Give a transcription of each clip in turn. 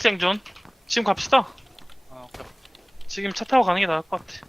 생존. 지금 갑시다. 아, 오케이. 지금 차 타고 가는 게 나을 것 같아.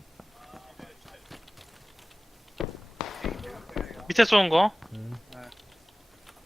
밑에 쏘는 거. 음. 네.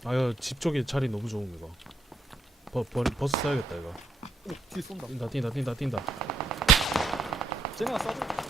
아유 집 쪽에 자리 너무 좋음 이거. 버, 버, 버스 사야겠다 이거. 오, 뒤에 쏜다. 뛴다 뛴다 뛴다 뛴다. 쟤네가 쏴줘.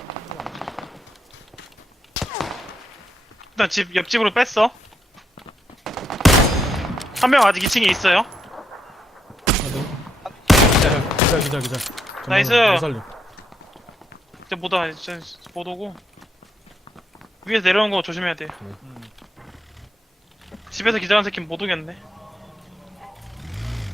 일단 집 옆집으로 뺐어. 한 명 아직 2층에 있어요. 기자 기자 기자. 나이스. 못. 이제 못 와, 이제 못 오고. 위에서 내려오는 거 조심해야 돼. 음. 집에서 기자한 새끼 못 오겠네.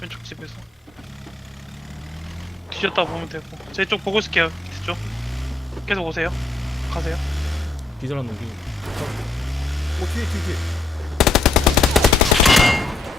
왼쪽 집에서. 뒤졌다 보면 되고. 제 쪽 보고 있을게요. 밑에 쪽. 계속 오세요. 가세요. 기절한 놈. 기- 오, 뒤에, 뒤에, 뒤에.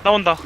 나온다.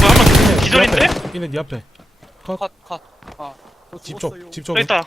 뭐야, 한명 기절인데? 네 앞에. 네 앞에. 컷, 컷. 아, 저집 죽었어요. 쪽. 집 저기 쪽에. 있다.